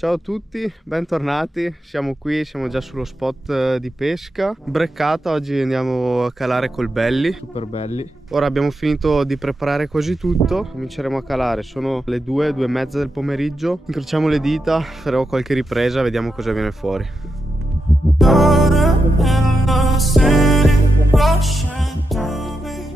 Ciao a tutti, bentornati. Siamo qui, siamo già sullo spot eh, di pesca. Breccata, oggi andiamo a calare col belli, super belli. Ora abbiamo finito di preparare quasi tutto, cominceremo a calare. Sono le due, due e mezza del pomeriggio. Incrociamo le dita, faremo qualche ripresa, vediamo cosa viene fuori.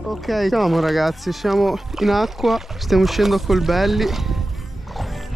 Ok, siamo ragazzi, siamo in acqua, stiamo uscendo col belli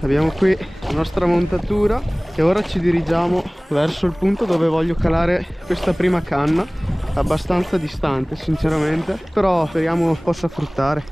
abbiamo qui la nostra montatura e ora ci dirigiamo verso il punto dove voglio calare questa prima canna abbastanza distante sinceramente però speriamo possa fruttare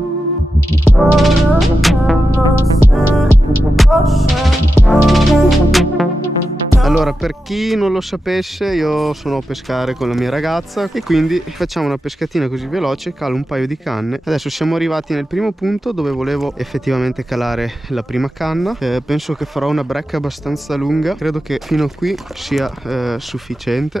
Allora, per chi non lo sapesse, io sono a pescare con la mia ragazza e quindi facciamo una pescatina così veloce, calo un paio di canne. Adesso siamo arrivati nel primo punto dove volevo effettivamente calare la prima canna. Eh, penso che farò una brecca abbastanza lunga, credo che fino a qui sia eh, sufficiente.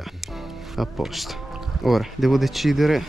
A posto. Ora, devo decidere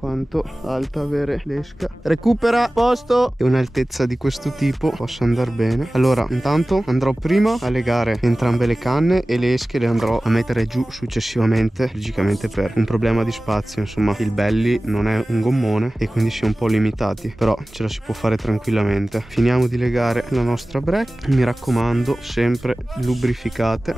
quanto alta avere l'esca. Recupera posto. E un'altezza di questo tipo possa andare bene. Allora intanto andrò prima a legare entrambe le canne e le esche le andrò a mettere giù successivamente logicamente per un problema di spazio. Insomma il belly non è un gommone e quindi si è un po' limitati però ce la si può fare tranquillamente. Finiamo di legare la nostra break. Mi raccomando sempre lubrificate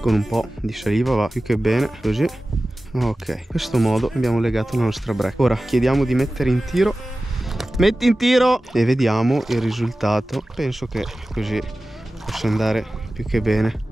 con un po' di saliva va più che bene così ok in questo modo abbiamo legato la nostra break. Ora chiediamo di mettere in tiro. Metti in tiro! E vediamo il risultato. Penso che così possa andare più che bene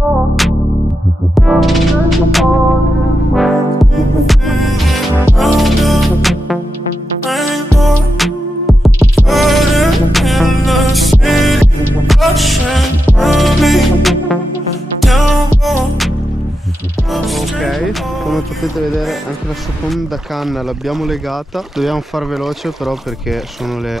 come potete vedere anche la seconda canna l'abbiamo legata. Dobbiamo far veloce però perché sono le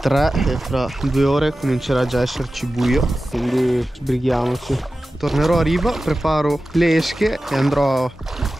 3 e fra due ore comincerà già a esserci buio quindi sbrighiamoci tornerò a riva preparo le esche e andrò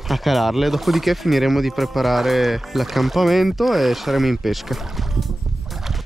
a calarle. Dopodiché finiremo di preparare l'accampamento e saremo in pesca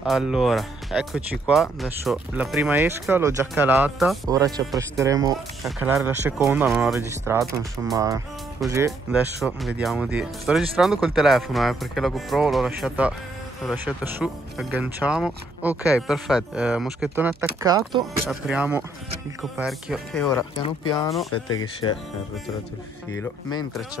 allora eccoci qua. Adesso la prima esca l'ho già calata. Ora ci appresteremo a calare la seconda non ho registrato insomma così. Adesso vediamo di sto registrando col telefono eh, perché la GoPro l'ho lasciata lasciata su. Agganciamo. Ok perfetto. Eh, moschettone attaccato. Apriamo il coperchio e ora piano piano aspetta che si è arrotolato il filo. Mentre ci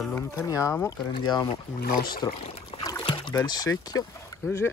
allontaniamo prendiamo il nostro bel secchio. Così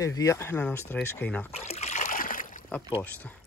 e via la nostra esca in acqua. A posto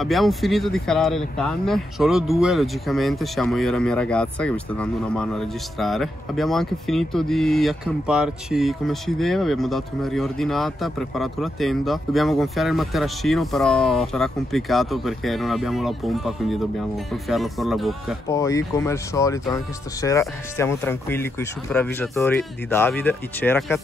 Abbiamo finito di calare le canne, solo due logicamente, siamo io e la mia ragazza che mi sta dando una mano a registrare. Abbiamo anche finito di accamparci come si deve, abbiamo dato una riordinata, preparato la tenda. Dobbiamo gonfiare il materassino però sarà complicato perché non abbiamo la pompa quindi dobbiamo gonfiarlo con la bocca. Poi come al solito anche stasera stiamo tranquilli con i superavvisatori di Davide, i Ceracat,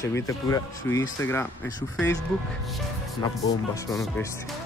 seguite pure su Instagram e su Facebook. Una bomba sono questi.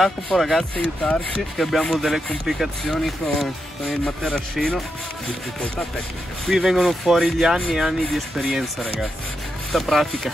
Jacopo ragazzi aiutarci che abbiamo delle complicazioni con, con il materassino difficoltà tecnica qui vengono fuori gli anni e anni di esperienza ragazzi tutta pratica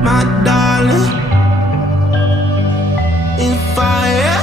My darling, in fire.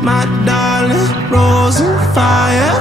My darling, rose in fire.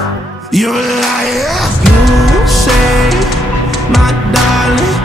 You're a liar. You say, my darling,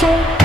Cochon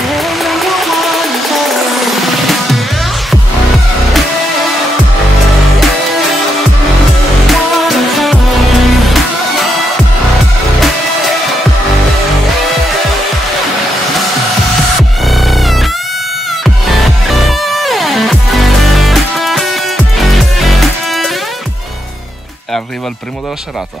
arriva il primo della serata.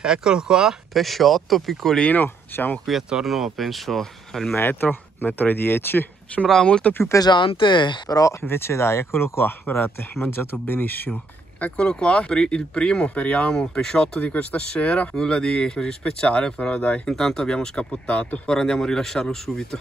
Eccolo qua, pesciotto piccolino. Siamo qui attorno, penso, al metro, metro e dieci. Sembrava molto più pesante, però invece dai, eccolo qua, guardate, mangiato benissimo. Eccolo qua, il primo, speriamo, pesciotto di questa sera. Nulla di così speciale, però dai, intanto abbiamo scappottato. Ora andiamo a rilasciarlo subito.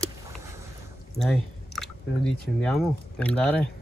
Dai, che lo dici? Andiamo? Puoi andare?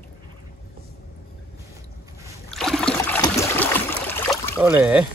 Olè!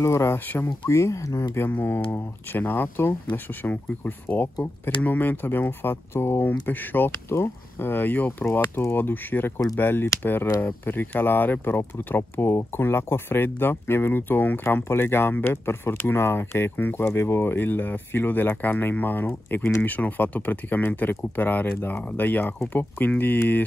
Allora, siamo qui, noi abbiamo cenato, adesso siamo qui col fuoco. Per il momento abbiamo fatto un pesciotto, eh, io ho provato ad uscire col belly per, per ricalare, però purtroppo con l'acqua fredda mi è venuto un crampo alle gambe, per fortuna che comunque avevo il filo della canna in mano e quindi mi sono fatto praticamente recuperare da, da Jacopo. Quindi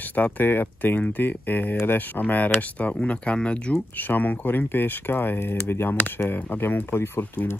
state attenti e adesso a me resta una canna giù, siamo ancora in pesca e vediamo se abbiamo un po' di fortuna.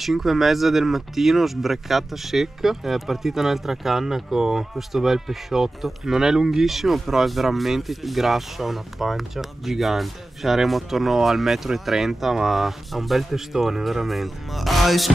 5 e mezza del mattino, sbreccata secca. È partita un'altra canna con questo bel pesciotto. Non è lunghissimo, però è veramente grasso, ha una pancia gigante. Saremo attorno al metro e trenta, ma ha un bel testone, veramente.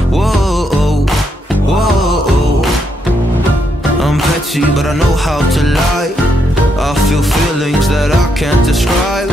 Whoa, whoa. I'm petty, but I know how to lie. I feel feelings that I can't describe.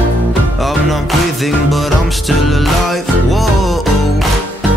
I'm not breathing, but I'm still alive. Whoa,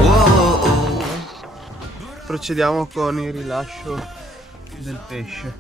whoa. Procediamo con il rilascio del pesce.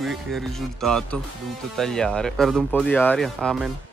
Qui il risultato, ho dovuto tagliare. Perdo un po' di aria, amen.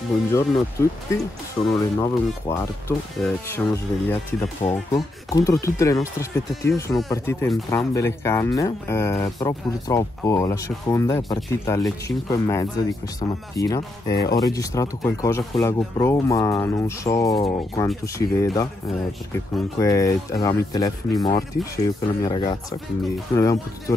Buongiorno a tutti, sono le 9 e un quarto, eh, ci siamo svegliati da poco. Contro tutte le nostre aspettative sono partite entrambe le canne, eh, però purtroppo la seconda è partita alle 5 e mezza di questa mattina. Eh, ho registrato qualcosa con la GoPro ma non so quanto si veda, eh, perché comunque avevamo i telefoni morti, sia io che la mia ragazza, quindi non abbiamo potuto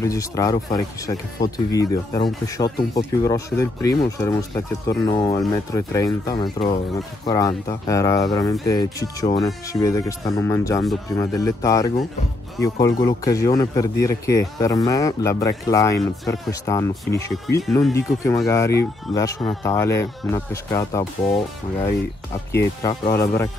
registrare o fare chissà che foto e video. Era un pesciotto un po' più grosso del primo, saremmo stati attorno al metro e 30, metro, metro 40. Era veramente ciccione, si vede che stanno mangiando prima del letargo. Io colgo l'occasione per dire che per me la break line per quest'anno finisce qui. Non dico che magari verso Natale una pescata po' magari a pietra, però la break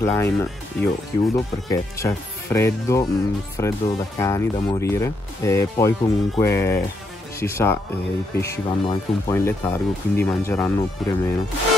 line io chiudo perché c'è freddo, un freddo da cani, da morire. E poi comunque si sa, eh, i pesci vanno anche un po' in letargo, quindi mangeranno pure meno.